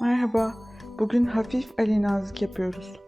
Merhaba. Bugün hafif Ali Nazik yapıyoruz.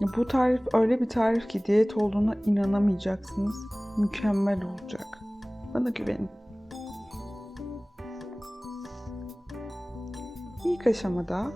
Ya Bu tarif öyle bir tarif ki diyet olduğuna inanamayacaksınız. Mükemmel olacak. Bana güvenin. İlk aşamada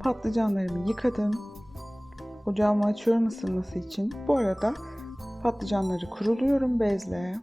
patlıcanlarımı yıkadım. Ocağımı açıyorum ısınması için. Bu arada patlıcanları kuruluyorum bezle.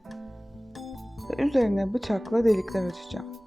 Ve üzerine bıçakla delikler açacağım.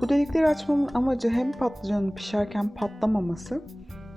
Bu delikleri açmamın amacı hem patlıcanın pişerken patlamaması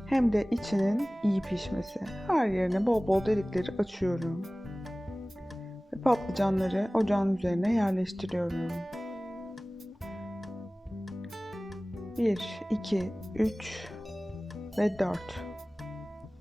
hem de içinin iyi pişmesi. Her yerine bol bol delikleri açıyorum. Ve patlıcanları ocağın üzerine yerleştiriyorum. 1, 2, 3 ve 4.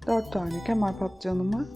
4 tane kemer patlıcanımı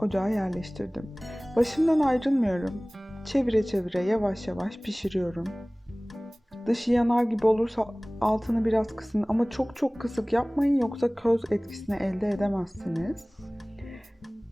ocağa yerleştirdim. Başından ayrılmıyorum. Çevire çevire yavaş yavaş pişiriyorum. Dışı yanar gibi olursa altını biraz kısın ama çok çok kısık yapmayın yoksa köz etkisini elde edemezsiniz.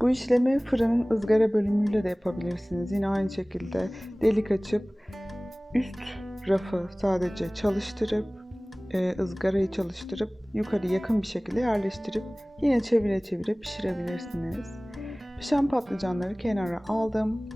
Bu işlemi fırının ızgara bölümüyle de yapabilirsiniz. Yine aynı şekilde delik açıp üst rafı sadece çalıştırıp e, ızgarayı çalıştırıp yukarı yakın bir şekilde yerleştirip yine çevire çevire pişirebilirsiniz. Pişen patlıcanları kenara aldım.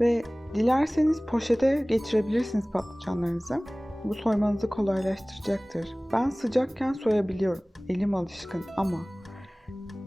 Ve dilerseniz poşete geçirebilirsiniz patlıcanlarınızı. Bu soymanızı kolaylaştıracaktır. Ben sıcakken soyabiliyorum. Elim alışkın ama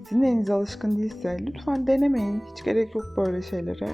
sizin eliniz alışkın değilse lütfen denemeyin. Hiç gerek yok böyle şeylere.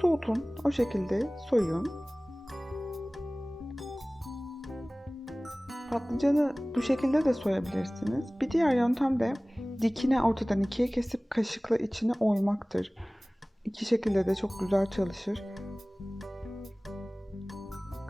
Soğutun. O şekilde soyun. Patlıcanı bu şekilde de soyabilirsiniz. Bir diğer yöntem de dikine ortadan ikiye kesip kaşıkla içine oymaktır. İki şekilde de çok güzel çalışır.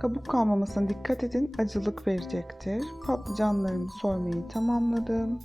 Kabuk kalmamasına dikkat edin, acılık verecektir. Patlıcanlarımı soymayı tamamladım.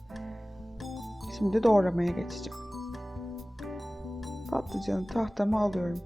Şimdi doğramaya geçeceğim. Patlıcanı tahtama alıyorum.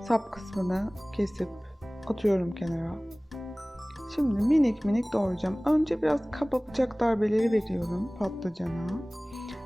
Sap kısmını kesip atıyorum kenara. Şimdi minik minik doğrayacağım. Önce biraz kaba bıçak darbeleri veriyorum patlıcana.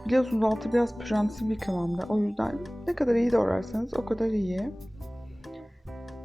Biliyorsunuz altı biraz püremsi bir kıvamda. O yüzden ne kadar iyi doğrarsanız o kadar iyi.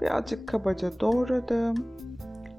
Birazcık kabaca doğradım.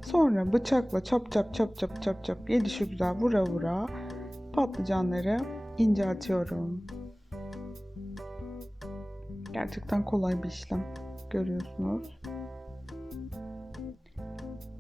Sonra bıçakla çap çap çap çap çap çap gelişi güzel vura vura patlıcanları inceltiyorum. Gerçekten kolay bir işlem. Görüyorsunuz.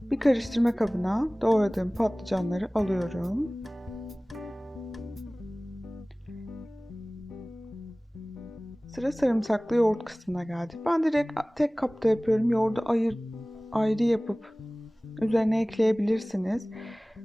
Bir karıştırma kabına doğradığım patlıcanları alıyorum. Sıra sarımsaklı yoğurt kısmına geldi. Ben direkt tek kapta yapıyorum. Yoğurdu ayır, ayrı yapıp üzerine ekleyebilirsiniz.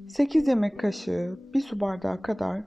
8 yemek kaşığı, 1 su bardağı kadar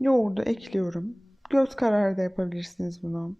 yoğurdu ekliyorum. Göz kararı da yapabilirsiniz bunu.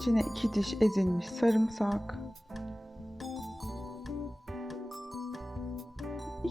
İçine 2 diş ezilmiş sarımsak,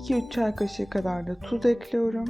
2-3 çay kaşığı kadar da tuz ekliyorum.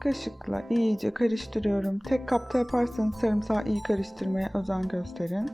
Kaşıkla iyice karıştırıyorum. Tek kapta yaparsanız sarımsağı iyi karıştırmaya özen gösterin.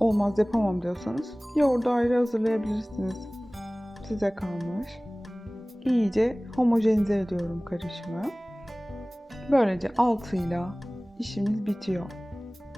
Olmaz yapamam diyorsanız yoğurdu ayrı hazırlayabilirsiniz. Size kalmış. İyice homojenize ediyorum karışımı. Böylece altıyla işimiz bitiyor.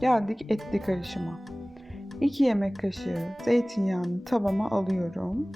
Geldik etli karışıma. 2 yemek kaşığı zeytinyağını tavama alıyorum.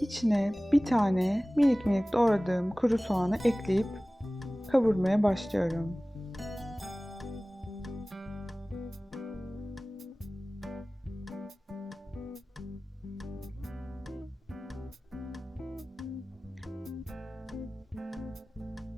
İçine bir tane minik minik doğradığım kuru soğanı ekleyip kavurmaya başlıyorum.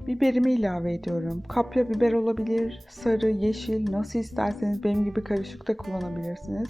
Biberimi ilave ediyorum. Kapya biber olabilir, sarı, yeşil, nasıl isterseniz benim gibi karışık da kullanabilirsiniz.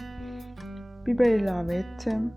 Biber ilave ettim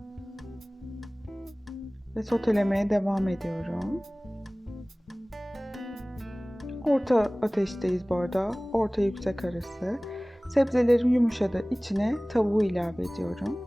ve sotelemeye devam ediyorum. Orta ateşteyiz bu arada. Orta yüksek arası. Sebzelerim yumuşadı. İçine tavuğu ilave ediyorum.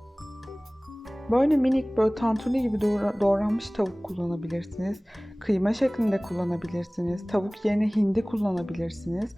Böyle minik böyle tantuni gibi doğranmış tavuk kullanabilirsiniz. Kıyma şeklinde kullanabilirsiniz. Tavuk yerine hindi kullanabilirsiniz.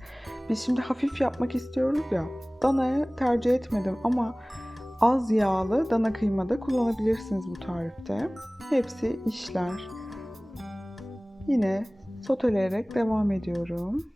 Biz şimdi hafif yapmak istiyoruz ya. Danaya tercih etmedim ama Az yağlı dana kıyma da kullanabilirsiniz bu tarifte. Hepsi işler. Yine soteleyerek devam ediyorum.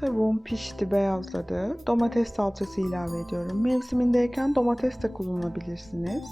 Tavuğum pişti, beyazladı. Domates salçası ilave ediyorum. Mevsimindeyken domates de kullanabilirsiniz.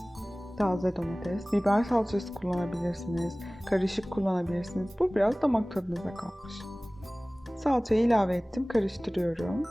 Taze domates, biber salçası kullanabilirsiniz. Karışık kullanabilirsiniz. Bu biraz damak tadınıza kalmış. Salçayı ilave ettim, karıştırıyorum.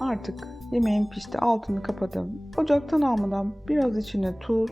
Artık yemeğim pişti, altını kapadım. Ocaktan almadan biraz içine tuz,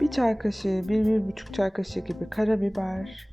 bir çay kaşığı, bir, bir buçuk çay kaşığı gibi karabiber,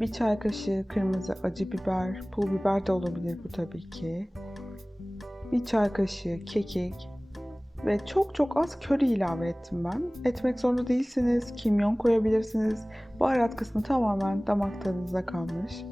bir çay kaşığı kırmızı acı biber, pul biber de olabilir bu tabii ki. Bir çay kaşığı kekik ve çok çok az köri ilave ettim ben. Etmek zorunda değilsiniz, kimyon koyabilirsiniz. Baharat kısmı tamamen damak tadınıza kalmış.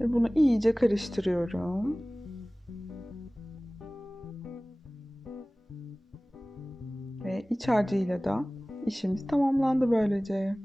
Ve bunu iyice karıştırıyorum. Ve iç harcıyla da işimiz tamamlandı böylece.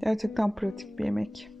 Gerçekten pratik bir yemek.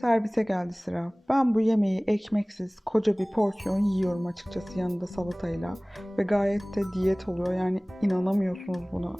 Servise geldi sıra. Ben bu yemeği ekmeksiz koca bir porsiyon yiyorum açıkçası yanında salatayla. Ve gayet de diyet oluyor yani inanamıyorsunuz buna.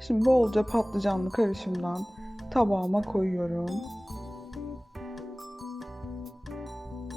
Şimdi bolca patlıcanlı karışımdan tabağıma koyuyorum.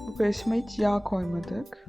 Bu karışıma hiç yağ koymadık.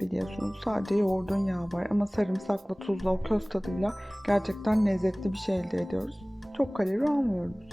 Biliyorsunuz sadece yoğurdun yağı var ama sarımsakla tuzla o köz tadıyla gerçekten lezzetli bir şey elde ediyoruz. Çok kalori almıyoruz.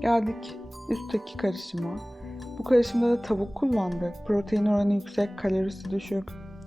Geldik üstteki karışıma. Bu karışımda da tavuk kullandık. Protein oranı yüksek, kalorisi düşük.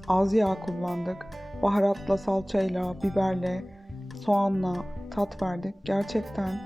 Az yağ kullandık. Baharatla, salçayla, biberle, soğanla tat verdik. Gerçekten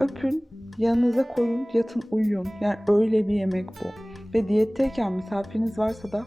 öpün, yanınıza koyun, yatın, uyuyun. Yani öyle bir yemek bu. Ve diyetteyken misafiriniz varsa da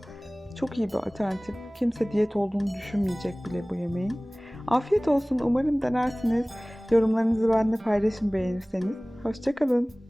çok iyi bir alternatif. Kimse diyet olduğunu düşünmeyecek bile bu yemeğin. Afiyet olsun. Umarım denersiniz. Yorumlarınızı benimle paylaşın beğenirseniz. Hoşçakalın.